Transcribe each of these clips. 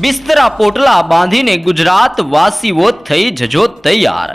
બિસ્તરા પોટલા બાંધીને ગુજરાત વાસીઓ થઈ જજો તૈયાર.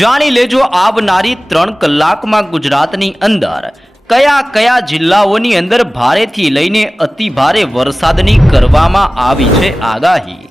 જાણી લેજો આવનારી ત્રણ કલાકમાં ગુજરાતની અંદર. કયા કયા જિલ્લાઓની અંદર ભારેથી લઈને અતિ ભારે વરસાદની કરવામાં આવી છે આગાહી?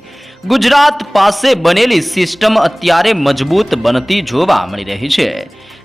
ગુજરાત પાસે બનેલી સિસ્ટમ અત્યારે મજબૂત બનતી જોવા મળી રહી છે.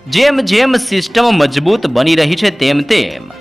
જેમ જેમ સિસ્ટમ મજબૂત બની રહી છે તેમ તેમ.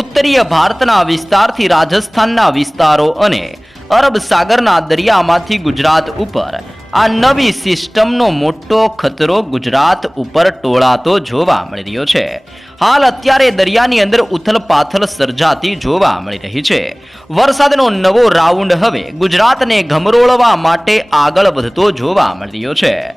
ઉત્તરીય ભારતના વિસ્તારથી રાજસ્થાનના વિસ્તારો અને અરબ સાગરના દરિયામાંથી ગુજરાત ઉપર. આ નવી સિસ્ટમનો મોટો ખતરો ગુજરાત ઉપર ટોળાતો જોવા મળી રહ્યો છે. હાલ અત્યારે દરિયાની અંદર ઉથલપાથલ સર્જાતી જોવા મળી રહી છે. વરસાદનો નવો રાઉન્ડ હવે ગુજરાતને ઘમરોળવા માટે આગળ વધતો જોવા મળી રહ્યો છે.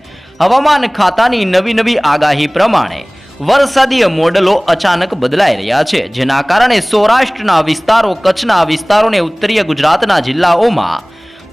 હવામાન ખાતાની નવી નવી આગાહી પ્રમાણે વરસાદીય મોડલો અચાનક બદલાઈ રહ્યા છે, જેના કારણે સૌરાષ્ટ્રના વિસ્તારો, કચ્છના વિસ્તારો અને ઉત્તરીય ગુજરાતના જિલ્લાઓમાં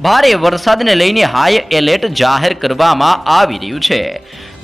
ભારે વરસાદને લઈને હાઈ એલર્ટ જાહેર કરવામાં આવી રહ્યું છે.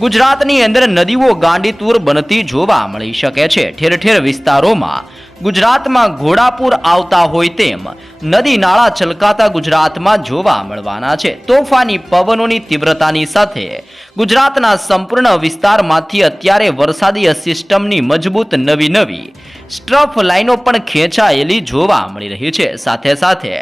ગુજરાતની અંદર નદીઓ ગાંડીતુર બનતી જોવા મળી શકે છે. ઠેર ઠેર વિસ્તારોમાં ગુજરાતમાં ઘોડાપુર આવતા હોય તેમ નદી નાળા છલકાતા ગુજરાતમાં જોવા મળવાના છે. તોફાની પવનોની તીવ્રતાની સાથે ગુજરાતના સંપૂર્ણ વિસ્તારમાંથી અત્યારે વરસાદી સિસ્ટમની મજબૂત નવી નવી સ્ટ્રફ લાઇનો પણ ખેંચાયેલી જોવા મળી રહી છે. સાથે સાથે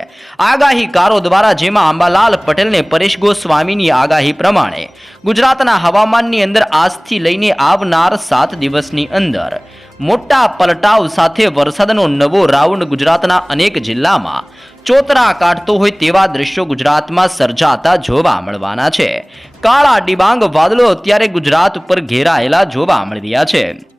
આગાહીકારો દ્વારા જેમાં અંબાલાલ પટેલને પરેશ ગોસ્વામીની આગાહી પ્રમાણે ગુજરાતના હવામાનની અંદર આજથી લઈને આવનાર સાત દિવસની અંદર મોટા પલટાવ સાથે વરસાદનો નવો રાઉન્ડ ગુજરાતના અનેક જિલ્લામાં ચોતરા કાઢતો હોય તેવા દ્રશ્યો ગુજરાતમાં સર્જાતા જોવા મળવાના છે. કાળા ડિબાંગ વાદળો અત્યારે ગુજરાત ઉપર ઘેરાયેલા જોવા મળી રહ્યા છે.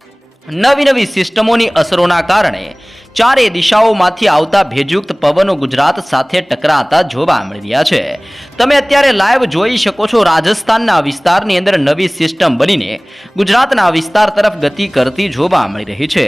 નવી નવી સિસ્ટમોની અસરોના કારણે ચારે દિશાઓમાંથી આવતા ભેજયુક્ત પવનો ગુજરાત સાથે ટકરાતા જોવા મળી રહ્યા છે. તમે અત્યારે લાઈવ જોઈ શકો છો રાજસ્થાનના વિસ્તારની અંદર નવી સિસ્ટમ બનીને ગુજરાતના વિસ્તાર તરફ ગતિ કરતી જોવા મળી રહી છે.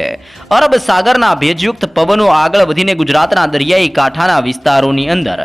અરબ સાગરના ભેજયુક્ત પવનો આગળ વધીને ગુજરાતના દરિયાઈ કાંઠાના વિસ્તારોની અંદર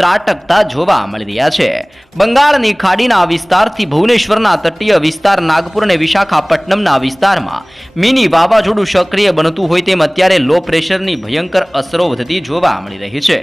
ત્રાટકતા જોવા મળી રહ્યા છે. બંગાળની ખાડીના વિસ્તારથી ભુવનેશ્વરના તટીય વિસ્તાર નાગપુર અને વિશાખાપટ્ટનમના વિસ્તારમાં મિની વાવાઝોડું સક્રિય બનતું હોય તેમ અત્યારે લો પ્રેશરની ભયંકર અસરો વધતી જોવા મળી રહી છે.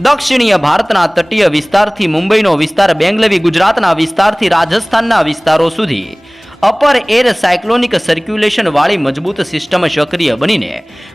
દક્ષિણીય ભારતના તટીય વિસ્તારથી મુંબઈનો વિસ્તાર બેંગલવી ગુજરાતના વિસ્તારથી રાજસ્થાનના વિસ્તારો સુધી અપર એર સાયક્લોનિક સર્ક્યુલેશન વાળી મજબૂત સિસ્ટમ સક્રિય બનીને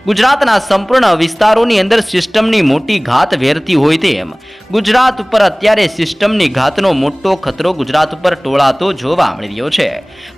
ગુજરાતના સંપૂર્ણ વિસ્તારોની અંદર સિસ્ટમની મોટી ઘાત વેરતી હોય તેમ ગુજરાત ઉપર અત્યારે સિસ્ટમની ઘાતનો મોટો ખતરો ગુજરાત ઉપર ટોળાતો જોવા મળી રહ્યો છે.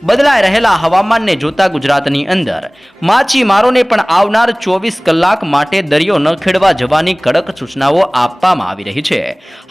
બદલાઈ રહેલા હવામાનને જોતા ગુજરાતની અંદર માછીમારોને પણ આવનાર ચોવીસ કલાક માટે દરિયો ન ખેડવા જવાની કડક સૂચનાઓ આપવામાં આવી રહી છે.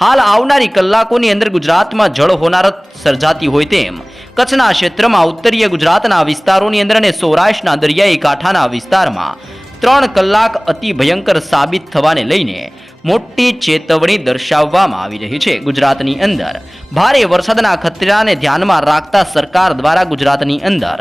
હાલ આવનારી કલાકોની અંદર ગુજરાતમાં જળ હોનારત સર્જાતી હોય તેમ કચ્છના ક્ષેત્રમાં ઉત્તરીય ગુજરાતના વિસ્તારોની અંદર અને સૌરાષ્ટ્રના દરિયાઈ કાંઠાના વિસ્તારમાં ત્રણ કલાક અતિ ભયંકર સાબિત થવાને લઈને મોટી ચેતવણી દર્શાવવામાં આવી રહી છે ગુજરાતની અંદર. ભારે વરસાદના ખતરાને ધ્યાનમાં રાખતા સરકાર દ્વારા ગુજરાતની અંદર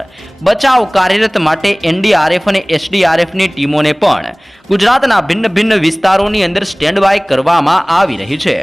બચાવ કાર્યરત માટે એનડીઆરએફ અને એસડીઆરએફની ટીમોને પણ ગુજરાતના ભિન્ન ભિન્ન વિસ્તારોની અંદર સ્ટેન્ડ બાય કરવામાં આવી રહી છે.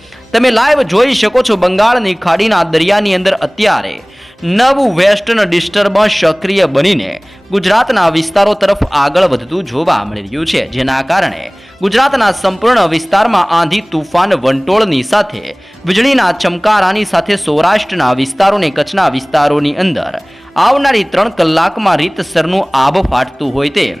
તમે લાઈવ જોઈ શકો છો બંગાળની ખાડીના દરિયાની અંદર અત્યારે નવું વેસ્ટર્ન ડિસ્ટર્બન્સ સક્રિય બનીને ગુજરાતના વિસ્તારો તરફ આગળ વધતું જોવા મળી રહ્યું છે. જેના કારણે ગુજરાતના સંપૂર્ણ વિસ્તારમાં આંધી તુફાન વંટોળની સાથે, વીજળીના ચમકારાની સાથે સૌરાષ્ટ્રના વિસ્તારો અને કચ્છના વિસ્તારોની અંદર આવનારી ત્રણ કલાકમાં રીતસરનું આભ ફાટતું હોય તેમ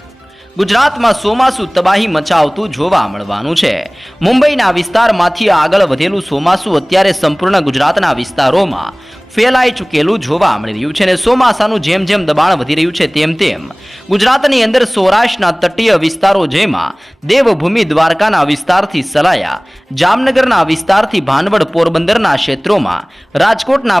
ગુજરાતમાં ચોમાસું તબાહી મચાવતું જોવા મળવાનું છે. મુંબઈના વિસ્તારમાંથી આગળ વધેલું ચોમાસું અત્યારે સંપૂર્ણ ગુજરાતના વિસ્તારોમાં ફેલાઈ ચૂકેલું જોવા મળી રહ્યું છે અને ચોમાસાનું જેમ જેમ દબાણ વધી રહ્યું છે તેમ તેમ ગુજરાતની અંદર સૌરાષ્ટ્રના તટીય વિસ્તારો જેમાં દેવભૂમિ દ્વારકાના વિસ્તારથી સલાયા, જામનગરના વિસ્તારથી ભાનવડ પોરબંદરના ક્ષેત્રોમાં, રાજકોટના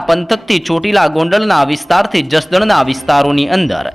પંથકથી ચોટીલા ગોંડલના વિસ્તારથી જસદણના વિસ્તારોની અંદર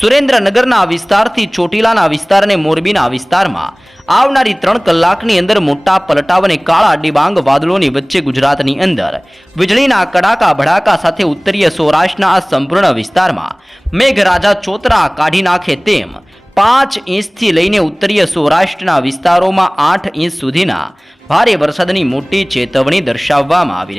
સુરેન્દ્રનગરના વિસ્તારથી ચોટીલાના વિસ્તાર અને મોરબીના વિસ્તારમાં આવનારી ત્રણ કલાકની અંદર મોટા પલટાવ અને કાળા ડિબાંગ વાદળોની વચ્ચે ગુજરાતની અંદર વીજળીના કડાકા ભડાકા સાથે ઉત્તરીય સૌરાષ્ટ્રના સંપૂર્ણ વિસ્તારમાં મેઘરાજા ચોતરા કાઢી નાખે તેમ પાંચ ઇંચથી લઈને ઉત્તરીય સૌરાષ્ટ્રના વિસ્તારોમાં આઠ ઇંચ સુધીના ભારે વરસાદની મોટી ચેતવણી દર્શાવવામાં આવી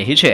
રહી છે.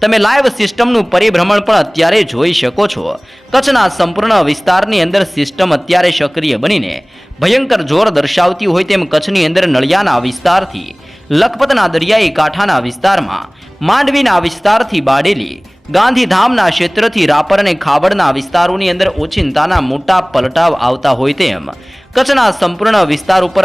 તમે લાઈવ સિસ્ટમનું પરિભ્રમણ પણ અત્યારે જોઈ શકો છો. કચ્છના સંપૂર્ણ વિસ્તારની અંદર સિસ્ટમ અત્યારે સક્રિય બનીને ભયંકર જોર દર્શાવતી હોય તેમ કચ્છની અંદર નળિયાના વિસ્તારથી લખપતના દરિયાઈ કાંઠાના વિસ્તારમાં માંડવીના વિસ્તારથી બાડેલી ગાંધીધામના ક્ષેત્રથી રાપર અને ખાબડના વિસ્તારોની અંદર ઓચિંતાના મોટા પલટાવ આવતા હોય તેમ. કચ્છના સંપૂર્ણ વિસ્તાર ઉપર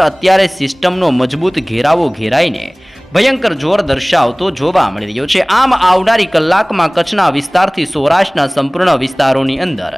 અત્યારે સિસ્ટમનો મજબૂત ઘેરાવો ઘેરાઈને ભયંકર જોર દર્શાવતો જોવા મળી રહ્યો છે. આમ આવનારી કલાકમાં કચ્છના વિસ્તારથી સૌરાષ્ટ્રના સંપૂર્ણ વિસ્તારોની અંદર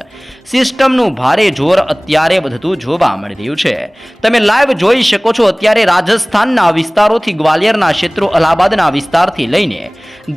સિસ્ટમનું ભારે જોર અત્યારે વધતું જોવા મળી રહ્યું છે. તમે લાઈવ જોઈ શકો છો અત્યારે રાજસ્થાનના વિસ્તારોથી ગ્વાલિયરના ક્ષેત્રો અલ્હાબાદના વિસ્તારથી લઈને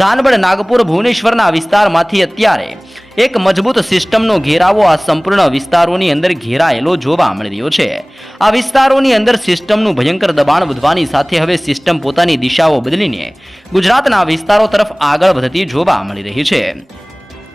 ધાનબડ નાગપુર, ભુવનેશ્વરના વિસ્તારમાંથી અત્યારે એક મજબૂત સિસ્ટમનો ઘેરાવો આ સંપૂર્ણ વિસ્તારોની અંદર ઘેરાયેલો જોવા મળી રહ્યો છે. આ વિસ્તારોની અંદર સિસ્ટમનું ભયંકર દબાણ વધવાની સાથે હવે સિસ્ટમ પોતાની દિશાઓ બદલીને ગુજરાતના વિસ્તારો તરફ આગળ વધતી જોવા મળી રહી છે.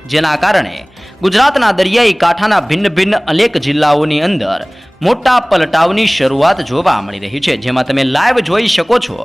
જેના કારણે ગુજરાતના દરિયાઈ કાંઠાના ભિન્ન ભિન્ન અનેક જિલ્લાઓની અંદર મોટા પલટાવની શરૂઆત જોવા મળી રહી છે, જેમાં તમે લાઈવ જોઈ શકો છો.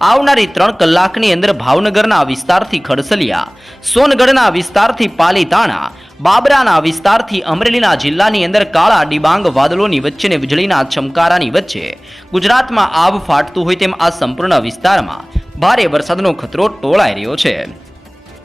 આવનારી ત્રણ કલાકની અંદર ભાવનગરના વિસ્તારથી ખડસલિયા, સોનગઢના વિસ્તારથી પાલીતાણા, બાબરાના વિસ્તારથી અમરેલીના જિલ્લાની અંદર કાળા ડિબાંગ વાદળોની વચ્ચે વીજળીના ચમકારાની વચ્ચે ગુજરાતમાં આભ ફાટતું હોય તેમ આ સંપૂર્ણ વિસ્તારમાં ભારે વરસાદનો ખતરો ટોળાઈ રહ્યો છે.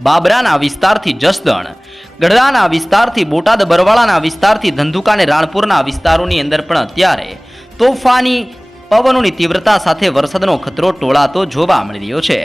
બાબરાના વિસ્તારથી જસદણ ગઢડાના વિસ્તારથી બોટાદ, બરવાળાના વિસ્તારથી ધંધુકા અને રાણપુરના વિસ્તારોની અંદર પણ અત્યારે તોફાની પવનોની તીવ્રતા સાથે વરસાદનો ખતરો ટોળાતો જોવા મળી રહ્યો છે.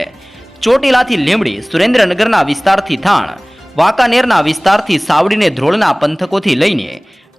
ચોટીલાથી લીંબડી, સુરેન્દ્રનગરના વિસ્તારથી થાણ, વાંકાનેરના વિસ્તારથી સાવડીને ધ્રોળના પંથકોથી લઈને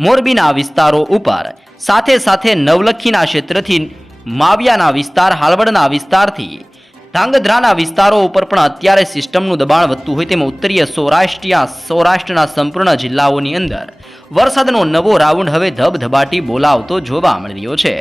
મોરબીના વિસ્તારો ઉપર, સાથે સાથે નવલખીના ક્ષેત્રથી માવિયાના વિસ્તાર, હાલવડના વિસ્તારથી ધાંગધ્રાના વિસ્તારો ઉપર પણ અત્યારે સિસ્ટમનું દબાણ વધતું હોય તેમ ઉત્તરીય સૌરાષ્ટ્રીય, સૌરાષ્ટ્રના સંપૂર્ણ જિલ્લાઓની અંદર. વરસાદનો નવો રાઉન્ડ હવે ધબધબાટી બોલાવતો જોવા મળી રહ્યો છે.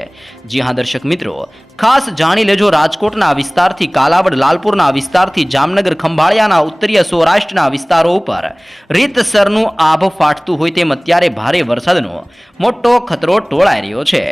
જી હા, દર્શક મિત્રો, ખાસ જાણી લેજો રાજકોટના વિસ્તારથી કાલાવડ, લાલપુરના વિસ્તારથી જામનગર, ખંભાળિયાના ઉત્તરીય સૌરાષ્ટ્રના વિસ્તારો ઉપર રીતસરનું આભ ફાટતું હોય તેમ અત્યારે ભારે વરસાદનો મોટો ખતરો ટોળાઈ રહ્યો છે.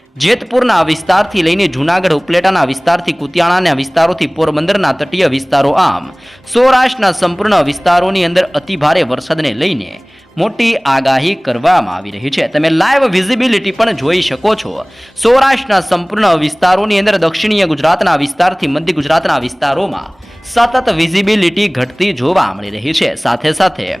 જેતપુરના વિસ્તારથી લઈને જૂનાગઢ ઉપલેટાના વિસ્તારથી કુતિયાણાના વિસ્તારોથી પોરબંદરના તટીય વિસ્તારો આમ. સૌરાષ્ટ્રના સંપૂર્ણ વિસ્તારોની અંદર અતિભારે વરસાદને લઈને મોટી આગાહી કરવામાં આવી રહી છે. તમે લાઈવ વિઝિબિલિટી પણ જોઈ શકો છો. સૌરાષ્ટ્રના સંપૂર્ણ વિસ્તારોની અંદર દક્ષિણીય ગુજરાતના વિસ્તારથી મધ્ય ગુજરાતના વિસ્તારોમાં સતત વિઝિબિલિટી ઘટતી જોવા મળી રહી છે. સાથે સાથે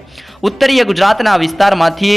ઉત્તરીય ગુજરાતના વિસ્તારમાંથી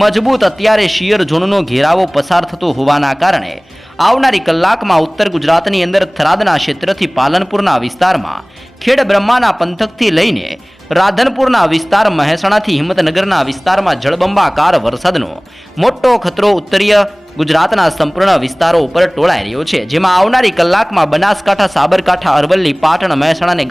મજબૂત અત્યારે શિયર ઝોનનો ઘેરાવો પસાર થતો હોવાના કારણે આવનારી કલાકમાં ઉત્તર ગુજરાતની અંદર થરાદના ક્ષેત્રથી પાલનપુરના વિસ્તારમાં ખેડ બ્રહ્માના પંથકથી લઈને રાધનપુરના વિસ્તાર મહેસાણાથી હિંમતનગરના વિસ્તારમાં જળબંબાકાર વરસાદનો મોટો ખતરો ઉત્તરીય ગુજરાતના સંપૂર્ણ વિસ્તારો ઉપર ટોળાઈ રહ્યો છે. જેમાં આવનારી કલાકમાં બનાસકાંઠા, સાબરકાંઠા, અરવલ્લી, પાટણ મહેસાણા અને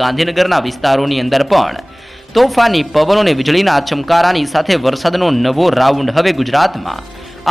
ગાંધીનગરના વિસ્તારોની અંદર પણ તોફાની પવનો અને વીજળીના ચમકારાની સાથે વરસાદનો નવો રાઉન્ડ હવે ગુજરાતમાં.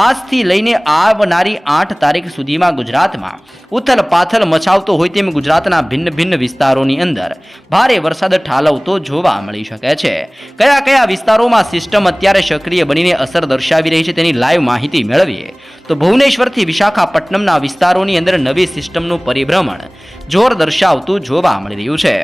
આજથી લઈને આવનારી આઠ તારીખ સુધીમાં ગુજરાતમાં ઉથલ પાથલ મચાવતો હોય તેમ ગુજરાતના ભિન્ન ભિન્ન વિસ્તારોની અંદર ભારે વરસાદ ઠાલવતો જોવા મળી શકે છે. કયા કયા વિસ્તારોમાં સિસ્ટમ અત્યારે સક્રિય બનીને અસર દર્શાવી રહી છે તેની લાઈવ માહિતી મેળવીએ. તો ભુવનેશ્વરથી વિશાખાપટ્ટનમના વિસ્તારોની અંદર નવી સિસ્ટમનું પરિભ્રમણ જોર દર્શાવતું જોવા મળી રહ્યું છે.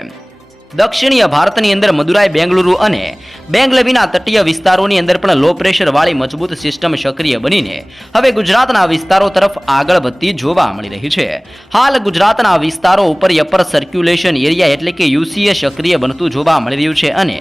દક્ષિણીય ભારતની અંદર મદુરાઈ, બેંગલુરુ અને બેંગલવીના તટીય વિસ્તારોની અંદર પણ લો પ્રેશરવાળી મજબૂત સિસ્ટમ સક્રિય બનીને હવે ગુજરાતના વિસ્તારો તરફ આગળ વધતી જોવા મળી રહી છે. હાલ ગુજરાતના વિસ્તારો ઉપર અપર સર્ક્યુલેશન એરિયા એટલે કે યુસીએ સક્રિય બનતું જોવા મળી રહ્યું છે અને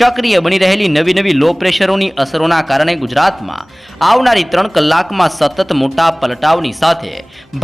સક્રિય બની રહેલી નવી નવી લો પ્રેશરોની અસરોના કારણે ગુજરાતમાં આવનારી ત્રણ કલાકમાં સતત મોટા પલટાવની સાથે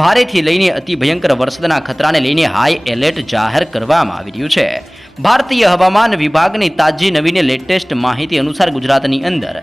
ભારેથી લઈને અતિ ભયંકર વરસાદના ખતરાને લઈને હાઈ એલર્ટ જાહેર કરવામાં આવી રહ્યું છે. ભારતીય હવામાન વિભાગની તાજી નવીને લેટેસ્ટ માહિતી અનુસાર ગુજરાતની અંદર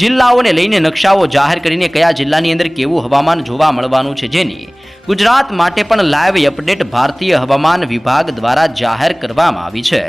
જિલ્લાઓને લઈને નકશાઓ જાહેર કરીને કયા જિલ્લાની અંદર કેવું હવામાન જોવા મળવાનું છે જેની ગુજરાત માટે પણ લાઈવ અપડેટ ભારતીય હવામાન વિભાગ દ્વારા જાહેર કરવામાં આવી છે.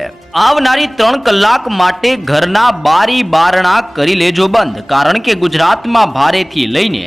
આવનારી ત્રણ કલાક માટે ઘરના બારી બારણા કરી લેજો બંધ, કારણ કે ગુજરાતમાં ભારેથી લઈને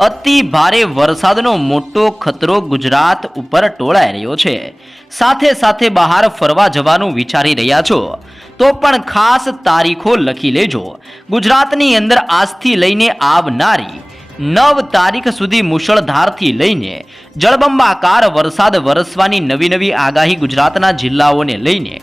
અતિ ભારે વરસાદનો મોટો ખતરો ગુજરાત ઉપર ટોળાઈ રહ્યો છે. સાથે સાથે બહાર ફરવા જવાનું વિચારી રહ્યા છો. તો પણ ખાસ તારીખો લખી લેજો. ગુજરાતની અંદર આજથી લઈને આવનારી નવ તારીખ સુધી મુશળધારથી લઈને જળબંબાકાર વરસાદ વરસવાની નવી નવી આગાહી ગુજરાતના જિલ્લાઓને લઈને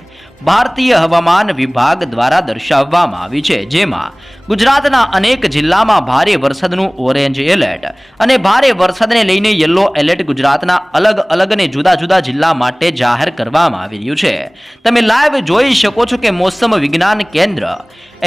ભારતીય હવામાન વિભાગ દ્વારા દર્શાવવામાં આવી છે, જેમાં ગુજરાતના અનેક જિલ્લામાં ભારે વરસાદનું ઓરેન્જ એલર્ટ અને ભારે વરસાદને લઈને યલો એલર્ટ ગુજરાતના અલગ અલગ અને જુદા જુદા જિલ્લા માટે જાહેર કરવામાં આવી રહ્યું છે. તમે લાઈવ જોઈ શકો છો કે મોસમ વિજ્ઞાન કેન્દ્ર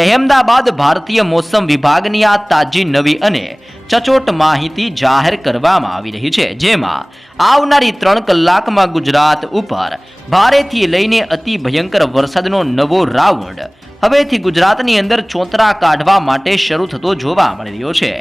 અહેમદાબાદ ભારતીય મોસમ વિભાગની આ તાજી નવી અને ચચોટ માહિતી જાહેર કરવામાં આવી રહી છે, જેમાં આવનારી ત્રણ કલાકમાં ગુજરાત ઉપર ભારેથી લઈને અતિ ભયંકર વરસાદનો નવો રાઉન્ડ. હવેથી ગુજરાતની અંદર ચોતરા કાઢવા માટે શરૂ થતો જોવા મળી રહ્યો છે.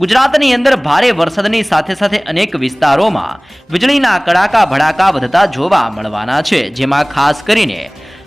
ગુજરાતની અંદર ભારે વરસાદની સાથે સાથે અનેક વિસ્તારોમાં વીજળીના કડાકા ભડાકા વધતા જોવા મળવાના છે, જેમાં ખાસ કરીને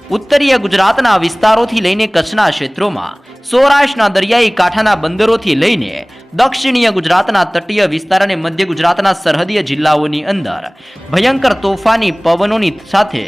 ઉત્તરીય ગુજરાતના વિસ્તારોથી લઈને કચ્છના ક્ષેત્રોમાં સૌરાષ્ટ્રના દરિયાઈ કાંઠાના બંદરોથી લઈને દક્ષિણીય ગુજરાતના તટીય વિસ્તાર અને મધ્ય ગુજરાતના સરહદીય જિલ્લાઓની અંદર ભયંકર તોફાની પવનોની સાથે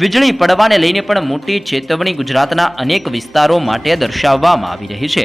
વીજળી પડવાને લઈને પણ મોટી ચેતવણી ગુજરાતના અનેક વિસ્તારો માટે દર્શાવવામાં આવી રહી છે.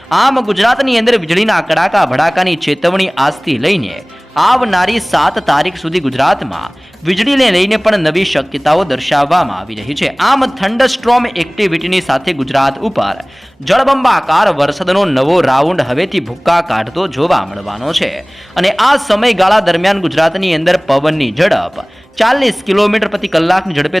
આમ ગુજરાતની અંદર વીજળીના કડાકા ભડાકાની ચેતવણી આજથી લઈને આવનારી સાત તારીખ સુધી ગુજરાતમાં વીજળીને લઈને પણ નવી શક્યતાઓ દર્શાવવામાં આવી રહી છે. આમ થંડરસ્ટ્રોમ એક્ટિવિટીની સાથે ગુજરાત ઉપર જળબંબાકાર વરસાદનો નવો રાઉન્ડ હવેથી ભૂક્કા કાઢતો જોવા મળવાનો છે. અને આ સમયગાળા દરમિયાન ગુજરાતની અંદર પવનની ઝડપ ચાલીસ કિલોમીટર પ્રતિ કલાકની ઝડપે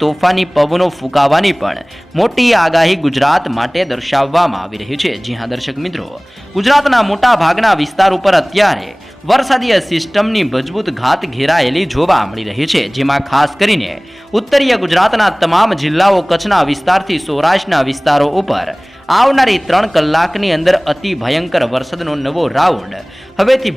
તોફાની પવનો ફૂંકાવાની પણ મોટી આગાહી ગુજરાત માટે દર્શાવવામાં આવી રહી છે. જી હા, દર્શક મિત્રો, ગુજરાતના મોટા ભાગના વિસ્તાર ઉપર અત્યારે વરસાદીય સિસ્ટમની મજબૂત ઘાત ઘેરાયેલી જોવા મળી રહી છે, જેમાં ખાસ કરીને ઉત્તરીય ગુજરાતના તમામ જિલ્લાઓ કચ્છના વિસ્તારથી સૌરાષ્ટ્રના વિસ્તારો ઉપર આવનારી ત્રણ કલાકની અંદર અતિ ભયંકર વરસાદનો નવો રાઉન્ડ હવેથી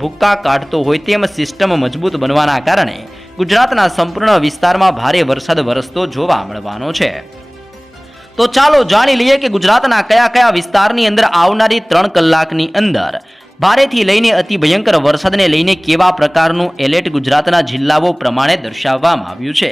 ભૂક્કા કાઢતો હોય તેમ સિસ્ટમ મજબૂત બનવાના કારણે ગુજરાતના સંપૂર્ણ વિસ્તારમાં ભારે વરસાદ વરસતો જોવા મળવાનો છે. તો ચાલો જાણી લઈએ કે ગુજરાતના કયા કયા વિસ્તારની અંદર આવનારી ત્રણ કલાકની અંદર ભારેથી લઈને અતિ ભયંકર વરસાદને લઈને કેવા પ્રકારનું એલર્ટ ગુજરાતના જિલ્લાઓ પ્રમાણે દર્શાવવામાં આવ્યું છે.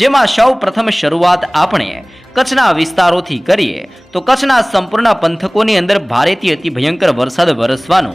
જેમાં સૌ પ્રથમ શરૂઆત આપણે કચ્છના વિસ્તારોથી કરીએ. તો કચ્છના સંપૂર્ણ પંથકોની અંદર ભારેથી અતિ ભયંકર વરસાદ વરસવાનો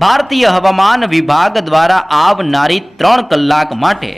ભારતીય હવામાન વિભાગ દ્વારા આવનારી ત્રણ કલાક માટે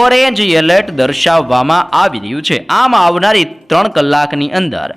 ઓરેન્જ એલર્ટ દર્શાવવામાં આવી રહ્યું છે. આમ આવનારી ત્રણ કલાકની અંદર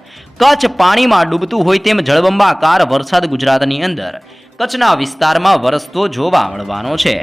કચ્છ પાણીમાં ડૂબતું હોય તેમ જળબંબાકાર વરસાદ ગુજરાતની અંદર કચ્છના વિસ્તારમાં વરસતો જોવા મળવાનો છે.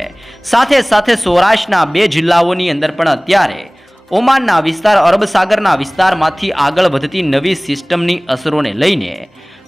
સાથે સાથે સૌરાષ્ટ્રના બે જિલ્લાઓની અંદર પણ અત્યારે ઓમાનના વિસ્તાર, અરબ સાગરના વિસ્તારમાંથી આગળ વધતી નવી સિસ્ટમની અસરોને લઈને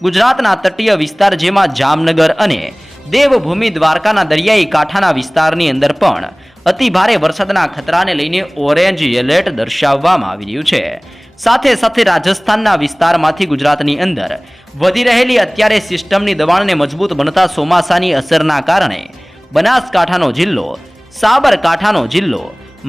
ગુજરાતના તટીય વિસ્તાર જેમાં જામનગર અને દેવભૂમિ દ્વારકાના દરિયાઈ કાંઠાના વિસ્તારની અંદર પણ અતિ ભારે વરસાદના ખતરાને લઈને ઓરેન્જ એલર્ટ દર્શાવવામાં આવી રહ્યું છે. સાથે સાથે રાજસ્થાનના વિસ્તારમાંથી ગુજરાતની અંદર વધી રહેલી અત્યારે સિસ્ટમની દબાણને મજબૂત બનતા ચોમાસાની અસરના કારણે બનાસકાંઠાનો જિલ્લો, સાબરકાંઠાનો જિલ્લો,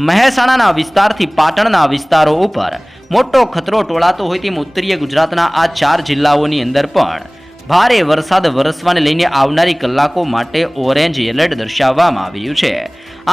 મહેસાણાના વિસ્તારથી પાટણના વિસ્તારો ઉપર મોટો ખતરો ટોળાતો હોય તેમ ઉત્તરીય ગુજરાતના આ ચાર જિલ્લાઓની અંદર પણ ભારે વરસાદ વરસવાને લઈને આવનારી કલાકો માટે ઓરેન્જ એલર્ટ દર્શાવવામાં આવ્યું છે.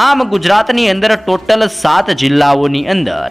આમ ગુજરાતની અંદર ટોટલ સાત જિલ્લાઓની અંદર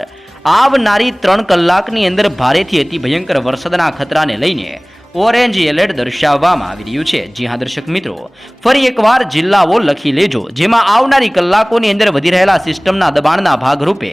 આવનારી ત્રણ કલાકની અંદર ભારેથી અતિ ભયંકર વરસાદના ખતરાને લઈને ઓરેન્જ એલર્ટ દર્શાવવામાં આવી રહ્યું છે. જી હા, દર્શક મિત્રો, ફરી એકવાર જિલ્લાઓ લખી લેજો, જેમાં આવનારી કલાકોની અંદર વધી રહેલા સિસ્ટમના દબાણના ભાગરૂપે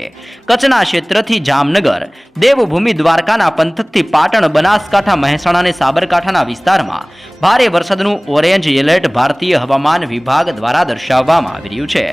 કચ્છના ક્ષેત્રથી જામનગર, દેવભૂમિ દ્વારકાના પંથકથી પાટણ, બનાસકાંઠા, મહેસાણા અને સાબરકાંઠાના વિસ્તારમાં ભારે વરસાદનું ઓરેન્જ એલર્ટ ભારતીય હવામાન વિભાગ દ્વારા દર્શાવવામાં આવી રહ્યું છે.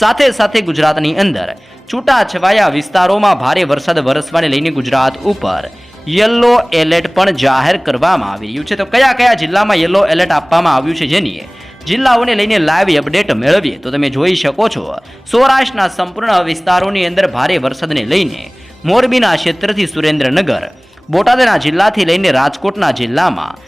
સાથે સાથે ગુજરાતની અંદર છૂટાછવાયા વિસ્તારોમાં ભારે વરસાદ વરસવાને લઈને ગુજરાત ઉપર યલો એલર્ટ પણ જાહેર કરવામાં આવી રહ્યું છે. તો કયા કયા જિલ્લામાં યલો એલર્ટ આપવામાં આવ્યું છે જેની જિલ્લાઓને લઈને લાઈવ અપડેટ મેળવીએ તો તમે જોઈ શકો છો. સૌરાષ્ટ્રના સંપૂર્ણ વિસ્તારોની અંદર ભારે વરસાદને લઈને મોરબીના ક્ષેત્રથી સુરેન્દ્રનગર, બોટાદના જિલ્લાથી લઈને રાજકોટના જિલ્લામાં,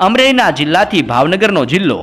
અમરેલીના જિલ્લાથી ભાવનગરનો જિલ્લો,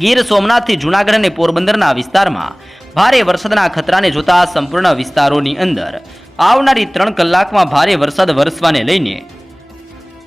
ગીર સોમનાથથી જૂનાગઢ અને પોરબંદરના વિસ્તારમાં ભારે વરસાદના ખતરાને જોતા સંપૂર્ણ વિસ્તારોની અંદર આવનારી ત્રણ કલાકમાં ભારે વરસાદ વરસવાને લઈને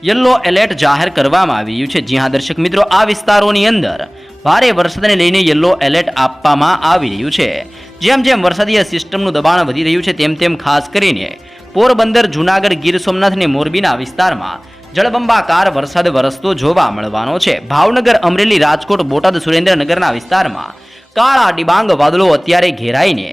યલો એલર્ટ જાહેર કરવામાં આવ્યું છે. જ્યાં દર્શક મિત્રો, આ વિસ્તારોની અંદર ભારે વરસાદને લઈને યલો એલર્ટ આપવામાં આવી રહ્યું છે. જેમ જેમ વરસાદીય સિસ્ટમનું દબાણ વધી રહ્યું છે, તેમ તેમ ખાસ કરીને પોરબંદર, જૂનાગઢ, ગીર સોમનાથ અને મોરબીના વિસ્તારમાં જળબંબાકાર વરસાદ વરસતો જોવા મળવાનો છે. ભાવનગર, અમરેલી, રાજકોટ, બોટાદ, સુરેન્દ્રનગરના વિસ્તારમાં કાળા ડિબાંગ વાદળો અત્યારે ઘેરાઈને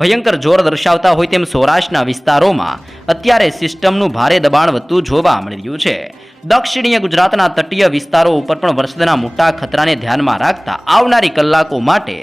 ભયંકર જોર દર્શાવતા હોય તેમ સૌરાષ્ટ્રના વિસ્તારોમાં અત્યારે સિસ્ટમનું ભારે દબાણ વધતું જોવા મળી રહ્યું છે. દક્ષિણીય ગુજરાતના તટીય વિસ્તારો ઉપર પણ વરસાદના મોટા ખતરાને ધ્યાનમાં રાખતા આવનારી કલાકો માટે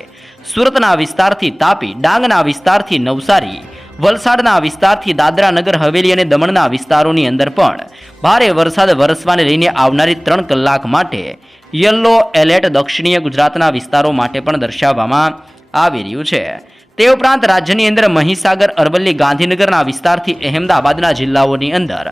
સુરતના વિસ્તારથી તાપી, ડાંગના વિસ્તારથી નવસારી, વલસાડના વિસ્તારથી દાદરા નગર હવેલી અને દમણના વિસ્તારોની અંદર પણ ભારે વરસાદ વરસવાને લઈને આવનારી ત્રણ કલાક માટે યલો એલર્ટ દક્ષિણીય ગુજરાતના વિસ્તારો માટે પણ દર્શાવવામાં આવી રહ્યું છે. તે ઉપરાંત રાજ્યની અંદર મહીસાગર, અરવલ્લી, ગાંધીનગરના વિસ્તારથી અહેમદાબાદના જિલ્લાઓની અંદર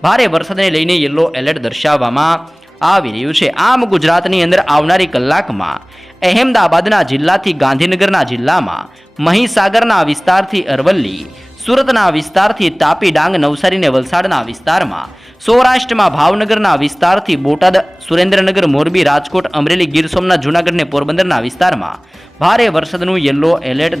ભારે વરસાદને લઈને યલો એલર્ટ દર્શાવવામાં આવી રહ્યું છે. આમ ગુજરાતની અંદર આવનારી કલાકમાં અહેમદાબાદના જિલ્લાથી ગાંધીનગરના જિલ્લામાં મહીસાગરના વિસ્તારથી અરવલ્લી, સુરતના વિસ્તારથી તાપી ડાંગ નવસારી અને વલસાડના વિસ્તારમાં સૌરાષ્ટ્રમાં ભાવનગરના વિસ્તારથી બોટાદ, સુરેન્દ્રનગર, મોરબી, રાજકોટ, અમરેલી, ગીર સોમનાથ, જૂનાગઢ અને પોરબંદરના વિસ્તારમાં ભારે વરસાદનું યલો એલર્ટ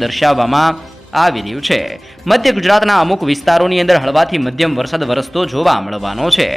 દર્શાવવામાં આવી રહ્યું છે. મધ્ય ગુજરાતના અમુક વિસ્તારોની અંદર હળવાથી મધ્યમ વરસાદ વરસતો જોવા મળવાનો છે.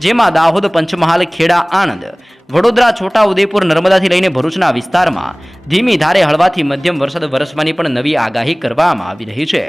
જેમાં દાહોદ, પંચમહાલ, ખેડા, આણંદ, વડોદરા, છોટાઉદેપુર, નર્મદાથી લઈને ભરૂચના વિસ્તારમાં ધીમી ધારે હળવાથી મધ્યમ વરસાદ વરસવાની પણ નવી આગાહી કરવામાં આવી રહી છે.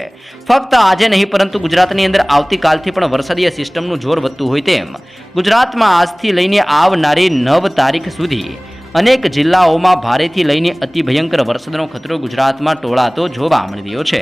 ફક્ત આજે નહીં, પરંતુ ગુજરાતની અંદર આવતીકાલથી પણ વરસાદીય સિસ્ટમનું જોર વધતું હોય તેમ ગુજરાતમાં આજથી લઈને આવનારી નવ તારીખ સુધી અનેક જિલ્લાઓમાં ભારેથી લઈને અતિ ભયંકર વરસાદનો ખતરો ગુજરાતમાં ટોળાતો જોવા મળ્યો છે.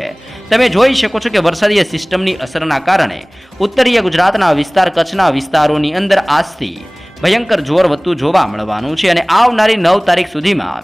તમે જોઈ શકો છો કે વરસાદીય સિસ્ટમની અસરના કારણે ઉત્તરીય ગુજરાતના વિસ્તાર કચ્છના વિસ્તારોની અંદર આજથી ભયંકર જોર વધતું જોવા મળવાનું છે અને આવનારી નવ તારીખ સુધીમાં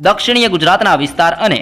દક્ષિણીય ગુજરાતના વિસ્તાર અને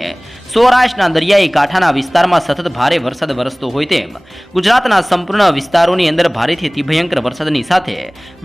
સૌરાષ્ટ્રના દરિયાઈ કાંઠાના વિસ્તારમાં સતત ભારે વરસાદ વરસતો હોય તેમ ગુજરાતના સંપૂર્ણ વિસ્તારોની અંદર ભારેથી અતિભયંકર વરસાદની સાથે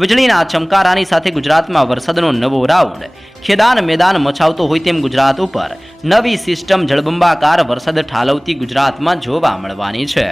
વીજળીના ચમકારાની સાથે ગુજરાતમાં વરસાદનો નવો રાઉન્ડ ખેદાન મેદાન મચાવતો હોય તેમ ગુજરાત ઉપર નવી સિસ્ટમ જળબંબાકાર વરસાદ ઠાલવતી ગુજરાતમાં જોવા મળવાની છે.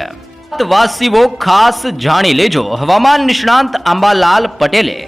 વાસીઓ ખાસ જાણી લેજો. હવામાન નિષ્ણાંત આંબાલાલ પટેલે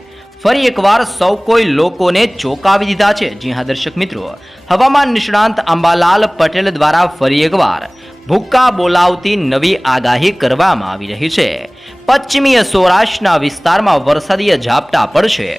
ફરી એકવાર સૌ કોઈ લોકોને ચોંકાવી દીધા છે. જી હા, દર્શક મિત્રો હવામાન નિષ્ણાંત અંબાલાલ પટેલ દ્વારા ફરી એકવાર ભૂક્કા બોલાવતી નવી આગાહી કરવામાં આવી રહી છે. પશ્ચિમીય સૌરાષ્ટ્રના વિસ્તારમાં વરસાદીય ઝાપટા પડશે.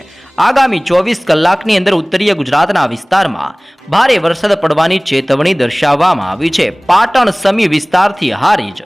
આગામી ચોવીસ કલાકની અંદર ઉત્તરીય ગુજરાતના વિસ્તારમાં ભારે વરસાદ પડવાની ચેતવણી દર્શાવવામાં આવી છે. પાટણ સમી વિસ્તારથી હારીજ.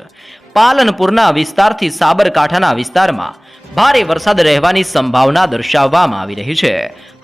પાલનપુરના વિસ્તારથી સાબરકાંઠાના વિસ્તારમાં ભારે વરસાદ રહેવાની સંભાવના દર્શાવવામાં આવી રહી છે.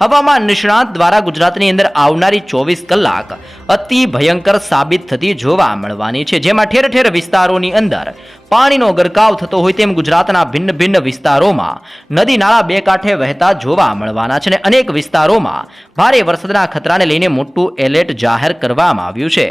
હવામાન નિષ્ણાંત દ્વારા ગુજરાતની અંદર આવનારી ચોવીસ કલાક અતિ ભયંકર સાબિત થતી જોવા મળવાની છે. જેમાં ઠેર ઠેર વિસ્તારોની અંદર પાણીનો ગરકાવ થતો હોય તેમ ગુજરાતના ભિન્ન ભિન્ન વિસ્તારોમાં નદી નાળા બે કાંઠે વહેતા જોવા મળવાના છે અને અનેક વિસ્તારોમાં ભારે વરસાદના ખતરાને લઈને મોટું એલર્ટ જાહેર કરવામાં આવ્યું છે.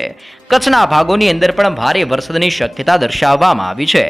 કચ્છના ભાગોની અંદર પણ ભારે વરસાદની શક્યતા દર્શાવવામાં આવી છે.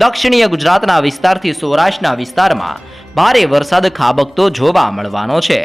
દક્ષિણીય ગુજરાતના વિસ્તારથી સૌરાષ્ટ્રના વિસ્તારમાં ભારે વરસાદ ખાબકતો જોવા મળવાનો છે.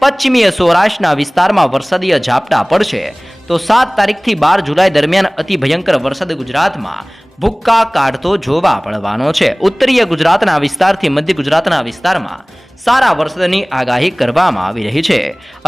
પશ્ચિમીય સૌરાષ્ટ્રના વિસ્તારમાં વરસાદીય ઝાપટા પડશે. તો સાત તારીખથી બાર જુલાઈ દરમિયાન અતિ ભયંકર વરસાદ ગુજરાતમાં ભૂક્કા કાઢતો જોવા મળવાનો છે. ઉત્તરીય ગુજરાતના વિસ્તારથી મધ્ય ગુજરાતના વિસ્તારમાં સારા વરસાદની આગાહી કરવામાં આવી રહી છે.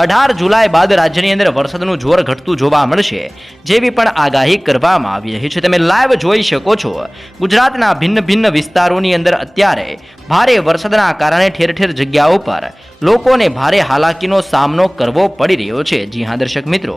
અઢાર જુલાઈ બાદ રાજ્યની અંદર વરસાદનું જોર ઘટતું જોવા મળશે જેવી પણ આગાહી કરવામાં આવી રહી છે. તમે લાઈવ જોઈ શકો છો. ગુજરાતના ભિન્ન ભિન્ન વિસ્તારોની અંદર અત્યારે ભારે વરસાદના કારણે ઠેર ઠેર જગ્યાઓ પર લોકોને ભારે હાલાકીનો સામનો કરવો પડી રહ્યો છે. જી હા, દર્શક મિત્રો.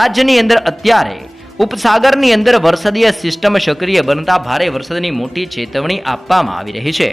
રાજ્યની અંદર અત્યારે ઉપસાગરની અંદર વરસાદીય સિસ્ટમ સક્રિય બનતા ભારે વરસાદની મોટી ચેતવણી આપવામાં આવી રહી છે.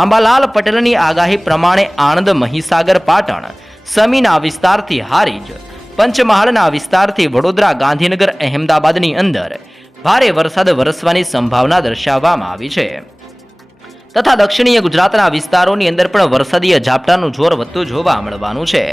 આંબાલાલ પટેલની આગાહી પ્રમાણે આણંદ મહીસાગર પાટણ, સમીના વિસ્તારથી હારીજ, પંચમહાલના વિસ્તારથી વડોદરા ગાંધીનગર, અહેમદાબાદની અંદર ભારે વરસાદ વરસવાની સંભાવના દર્શાવવામાં આવી છે. તથા દક્ષિણીય ગુજરાતના વિસ્તારોની અંદર પણ વરસાદીય ઝાપટાનું જોર વધતું જોવા મળવાનું છે.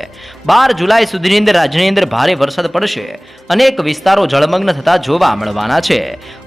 બાર જુલાઈ સુધીની અંદર રાજ્યની અંદર ભારે વરસાદ પડશે. અનેક વિસ્તારો જળમગ્ન થતા જોવા મળવાના છે.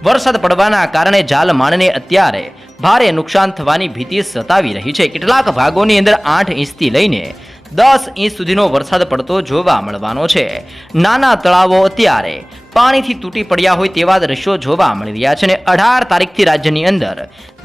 વરસાદ પડવાના કારણે જાલમાણને અત્યારે ભારે નુકસાન થવાની ભીતિ સતાવી રહી છે. કેટલાક ભાગોની અંદર આઠ ઇંચથી લઈને દસ ઇંચ સુધીનો વરસાદ પડતો જોવા મળવાનો છે. નાના તળાવો અત્યારે પાણીથી તૂટી પડ્યા હોય તેવા દ્રશ્યો જોવા મળી રહ્યા છે અને અઢાર તારીખથી રાજ્યની અંદર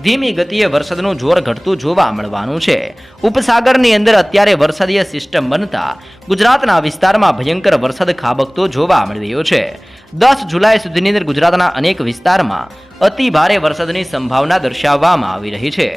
ધીમી ગતિએ વરસાદનું જોર ઘટતું જોવા મળવાનું છે. ઉપસાગરની અંદર અત્યારે વરસાદીય સિસ્ટમ બનતા ગુજરાતના વિસ્તારમાં ભયંકર વરસાદ ખાબકતો જોવા મળી રહ્યો છે. દસ જુલાઈ સુધીની અંદર ગુજરાતના અનેક વિસ્તારમાં અતિ ભારે વરસાદની સંભાવના દર્શાવવામાં આવી રહી છે.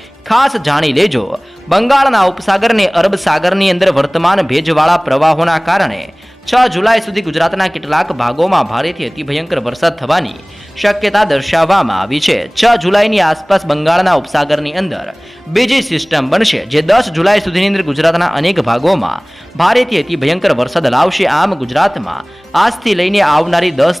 ખાસ જાણી લેજો, બંગાળના ઉપસાગરને અરબ સાગરની અંદર વર્તમાન ભેજવાળા પ્રવાહોના કારણે છ જુલાઈ સુધી ગુજરાતના કેટલાક ભાગોમાં ભારેથી અતિ ભયંકર વરસાદ થવાની શક્યતા દર્શાવવામાં આવી છે. છ જુલાઈની આસપાસ બંગાળના ઉપસાગરની અંદર બીજી સિસ્ટમ બનશે, જે દસ જુલાઈ સુધીની અંદર ગુજરાતના અનેક ભાગોમાં ભારેથી અતિ ભયંકર વરસાદ લાવશે. આમ ગુજરાતમાં આજથી લઈને આવનારી દસ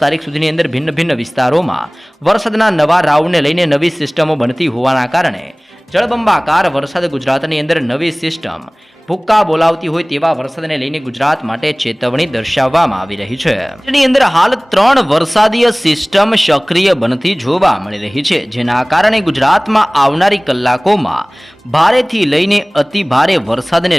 તારીખ સુધીની અંદર ભિન્ન ભિન્ન વિસ્તારોમાં વરસાદના નવા રાઉન્ડને લઈને નવી સિસ્ટમો બનતી હોવાના કારણે જળબંબાકાર વરસાદ ગુજરાતની અંદર નવી સિસ્ટમ ભૂક્કા બોલાવતી હોય તેવા વરસાદને લઈને ગુજરાત માટે ચેતવણી દર્શાવવામાં આવી રહી છે. જેની અંદર હાલ ત્રણ વરસાદીય સિસ્ટમ સક્રિય બનતી જોવા મળી રહી છે, જેના કારણે ગુજરાતમાં આવનારી કલાકોમાં ભારેથી લઈને અતિ ભારે વરસાદને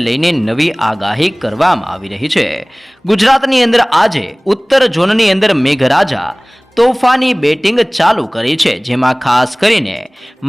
લઈને નવી આગાહી કરવામાં આવી રહી છે. ગુજરાતની અંદર આજે ઉત્તર ઝોનની અંદર મેઘરાજા તોફાની બેટિંગ ચાલુ કરી છે, જેમાં ખાસ કરીને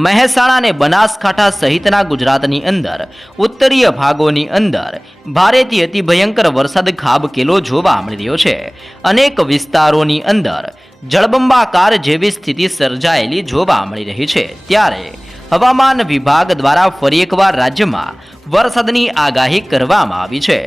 મહેસાણા અને બનાસકાંઠા સહિતના ગુજરાતની અંદર, ઉત્તરીય ભાગોની અંદર ભારેથી અતિ ભયંકર વરસાદ ખાબકેલો જોવા મળી રહ્યો છે. અનેક વિસ્તારોની અંદર જળબંબાકાર જેવી સ્થિતિ સર્જાયેલી જોવા મળી રહી છે. ત્યારે હવામાન વિભાગ દ્વારા ફરી એકવાર રાજ્યમાં વરસાદની આગાહી કરવામાં આવી છે.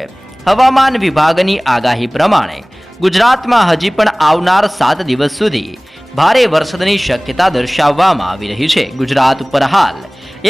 હવામાન વિભાગની આગાહી પ્રમાણે ગુજરાતમાં હજી પણ આવનાર સાત દિવસ સુધી ભારે વરસાદની શક્યતા દર્શાવવામાં આવી રહી છે. ગુજરાત ઉપર હાલ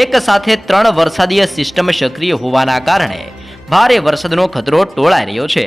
એક સાથે ત્રણ વરસાદીય સિસ્ટમ સક્રિય હોવાના કારણે ભારે વરસાદનો ખતરો ટોળાઈ રહ્યો છે.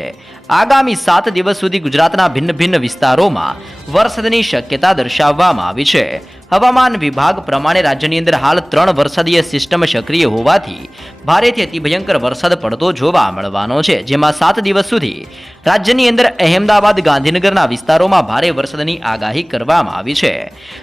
આગામી સાત દિવસ સુધી ગુજરાતના ભિન્ન ભિન્ન વિસ્તારોમાં વરસાદની શક્યતા દર્શાવવામાં આવી છે. હવામાન વિભાગ પ્રમાણે રાજ્યની અંદર હાલ ત્રણ વરસાદીય સિસ્ટમ સક્રિય હોવાથી ભારેથી અતિ ભયંકર વરસાદ પડતો જોવા મળવાનો છે. જેમાં સાત દિવસ સુધી રાજ્યની અંદર અહેમદાબાદ, ગાંધીનગરના વિસ્તારોમાં ભારે વરસાદની આગાહી કરવામાં આવી છે.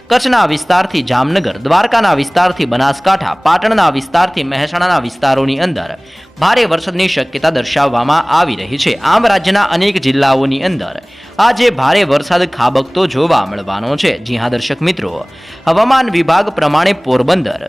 કચ્છના વિસ્તારથી જામનગર, દ્વારકાના વિસ્તારથી બનાસકાંઠા, પાટણના વિસ્તારથી મહેસાણાના વિસ્તારોની અંદર ભારે વરસાદની શક્યતા દર્શાવવામાં આવી રહી છે. આમ રાજ્યના અનેક જિલ્લાઓની અંદર આજે ભારે વરસાદ ખાબકતો જોવા મળવાનો છે. જી હા દર્શક મિત્રો, હવામાન વિભાગ પ્રમાણે પોરબંદર,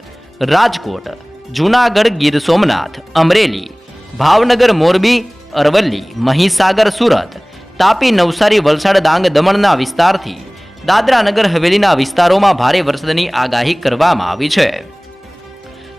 રાજકોટ, જૂનાગઢ ગીર સોમનાથ, અમરેલી, ભાવનગર મોરબી, અરવલ્લી, મહીસાગર સુરત, તાપી નવસારી વલસાડ ડાંગ દમણના વિસ્તારથી દાદરા નગર હવેલીના વિસ્તારોમાં ભારે વરસાદની આગાહી કરવામાં આવી છે.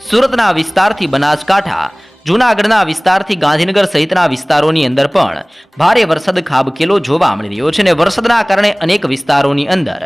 સુરતના વિસ્તારથી બનાસકાંઠા જૂનાગઢના વિસ્તારથી ગાંધીનગર સહિતના વિસ્તારોની અંદર પણ ભારે વરસાદ ખાબકેલો જોવા મળી રહ્યો છે અને વરસાદના કારણે અનેક વિસ્તારોની અંદર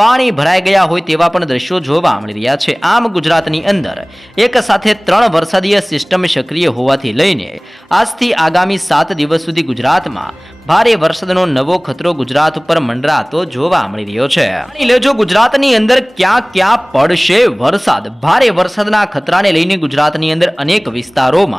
પાણી ભરાઈ ગયા હોય તેવા પણ દ્રશ્યો જોવા મળી રહ્યા છે. આમ ગુજરાતની અંદર એક સાથે ત્રણ વરસાદીય સિસ્ટમ સક્રિય હોવાથી લઈને આજથી આગામી સાત દિવસ સુધી ગુજરાતમાં ભારે વરસાદનો નવો ખતરો ગુજરાત ઉપર મંડરાતો જોવા મળી રહ્યો છે. લેજો ગુજરાતની અંદર ક્યાં ક્યાં પડશે વરસાદ. ભારે વરસાદના ખતરાને લઈને ગુજરાતની અંદર અનેક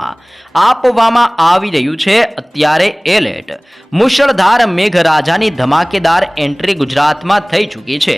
વિસ્તારોમાં આપવામાં આવી રહ્યું છે, અત્યારે એલર્ટ મુશળધાર મેઘરાજાની ધમાકેદાર એન્ટ્રી ગુજરાતમાં થઈ ચૂકી છે.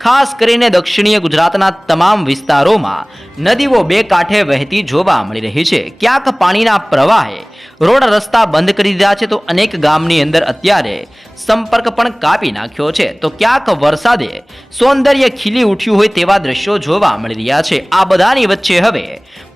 ખાસ કરીને દક્ષિણીય ગુજરાતના તમામ વિસ્તારોમાં નદીઓ બે કાંઠે વહેતી જોવા મળી રહી છે. ક્યાંક પાણીના પ્રવાહે રોડ રસ્તા બંધ કરી દીધા છે તો અનેક ગામની અંદર અત્યારે સંપર્ક પણ કાપી નાખ્યો છે. તો ક્યાંક વરસાદે સૌંદર્ય ખીલી ઉઠ્યું હોય તેવા દ્રશ્યો જોવા મળી રહ્યા છે. આ બધાની વચ્ચે હવે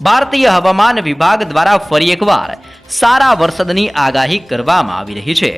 ભારતીય હવામાન વિભાગ દ્વારા ફરી એકવાર સારા વરસાદની આગાહી કરવામાં આવી રહી છે.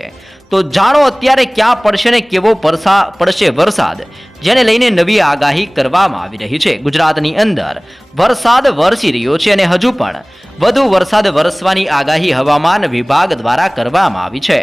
તો જાણો અત્યારે ક્યાં પડશે ને કેવો પરસા પડશે વરસાદ, જેને લઈને નવી આગાહી કરવામાં આવી રહી છે ગુજરાતની અંદર. વરસાદ વરસી રહ્યો છે અને હજુ પણ વધુ વરસાદ વરસવાની આગાહી હવામાન વિભાગ દ્વારા કરવામાં આવી છે.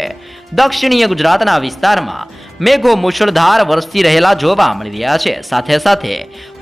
દક્ષિણીય ગુજરાતના વિસ્તારમાં મેઘો મુશળધાર વરસી રહેલા જોવા મળી રહ્યા છે. સાથે સાથે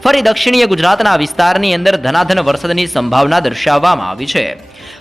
ફરી દક્ષિણીય ગુજરાતના વિસ્તારની અંદર ધનાધન વરસાદની સંભાવના દર્શાવવામાં આવી છે.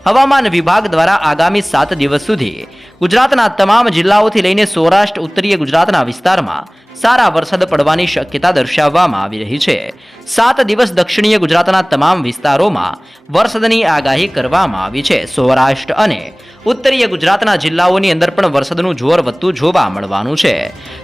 હવામાન વિભાગ દ્વારા આગામી સાત દિવસ સુધી ગુજરાતના તમામ જિલ્લાઓથી લઈને સૌરાષ્ટ્ર, ઉત્તરીય ગુજરાતના વિસ્તારમાં સારા વરસાદ પડવાની શક્યતા દર્શાવવામાં આવી રહી છે. સાત દિવસ દક્ષિણીય ગુજરાતના તમામ વિસ્તારોમાં વરસાદની આગાહી કરવામાં આવી છે. સૌરાષ્ટ્ર અને ઉત્તરીય ગુજરાતના જિલ્લાઓની અંદર પણ વરસાદનું જોર વધતું જોવા મળવાનું છે.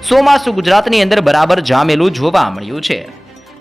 ચોમાસું ગુજરાતની અંદર બરાબર જામેલું જોવા મળ્યું છે.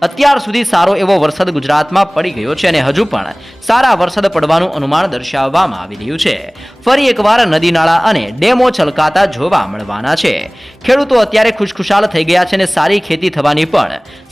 અત્યાર સુધી સારો એવો વરસાદ ગુજરાતમાં પડી ગયો છે અને હજુ પણ સારા વરસાદ પડવાનું અનુમાન દર્શાવવામાં આવી રહ્યું છે. ફરી એકવાર નદી નાળા અને ડેમો છલકાતા જોવા મળવાના છે. ખેડૂતો અત્યારે ખુશખુશાલ થઈ ગયા છે અને સારી ખેતી થવાની પણ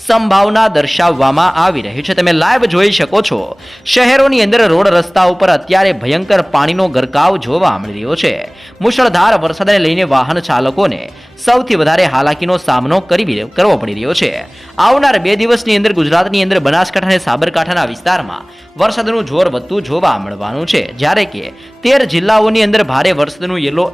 સંભાવના દર્શાવવામાં આવી રહી છે. તમે લાઈવ જોઈ શકો છો. શહેરોની અંદર રોડ રસ્તા ઉપર અત્યારે ભયંકર પાણીનો ગરકાવ જોવા મળી રહ્યો છે. મુશળધાર વરસાદને લઈને વાહન ચાલકોને સૌથી વધારે હાલાકીનો સામનો કરી કરવો પડી રહ્યો છે. આવનાર બે દિવસની અંદર ગુજરાતની અંદર બનાસકાંઠા અને સાબરકાંઠાના વિસ્તારમાં વરસાદનું જોર વધતું જોવા મળવાનું છે. જ્યારે કે તેર જિલ્લાઓની અંદર ભારે વરસાદનું યલો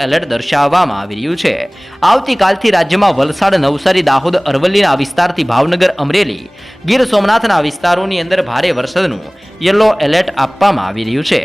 એલર્ટ દર્શાવવામાં આવી રહ્યું છે. આવતીકાલથી રાજ્યમાં વલસાડ, નવસારી, દાહોદ અરવલ્લીના વિસ્તારથી ભાવનગર અમરેલી. ગીર સોમનાથના વિસ્તારોની અંદર ભારે વરસાદનું યલો એલર્ટ આપવામાં આવી રહ્યું છે.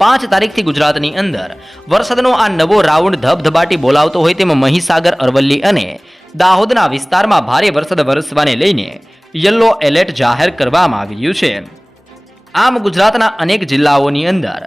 પાંચ તારીખથી ગુજરાતની અંદર વરસાદનો આ નવો રાઉન્ડ ધબધબાટી બોલાવતો હોય તેમાં મહીસાગર, અરવલ્લી અને દાહોદના વિસ્તારમાં ભારે વરસાદ વરસવાને લઈને યલો એલર્ટ જાહેર કરવામાં આવી રહ્યું છે. આમ ગુજરાતના અનેક જિલ્લાઓની અંદર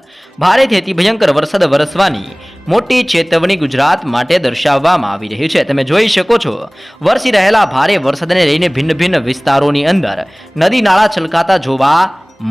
ભારેથી અતિ ભયંકર વરસાદ વરસવાની મોટી ચેતવણી ગુજરાત માટે દર્શાવવામાં આવી રહી છે. તમે જોઈ શકો છો, વરસી રહેલા ભારે વરસાદને લઈને ભિન્ન ભિન્ન વિસ્તારોની અંદર નદી નાળા છલકાતા જોવા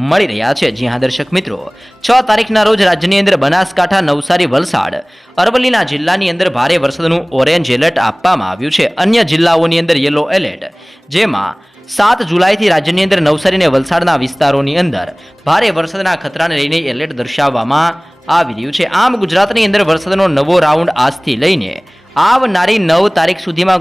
મળી રહ્યા છે. જી હા, દર્શક મિત્રો, છ તારીખના રોજ રાજ્યની અંદર બનાસકાંઠા, નવસારી, વલસાડ, અરવલ્લીના જિલ્લાની અંદર ભારે વરસાદનું ઓરેન્જ એલર્ટ આપવામાં આવ્યું છે. અન્ય જિલ્લાઓની અંદર યલો એલર્ટ, જેમાં સાત જુલાઈથી રાજ્યની અંદર નવસારી અને વલસાડના વિસ્તારોની અંદર ભારે વરસાદના ખતરાને લઈને એલર્ટ દર્શાવવામાં આવી રહ્યું છે. આમ ગુજરાતની અંદર વરસાદનો નવો રાઉન્ડ આજથી લઈને આવનારી નવ તારીખ સુધીમાં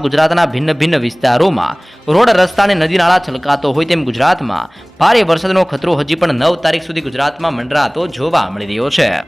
ગુજરાતના ભિન્ન ભિન્ન વિસ્તારોમાં રોડ, રસ્તા અને નદી છલકાતો હોય તેમ ગુજરાતમાં ભારે વરસાદનો ખતરો હજી પણ નવ તારીખ સુધી ગુજરાતમાં મંડરાતો જોવા મળી રહ્યો છે.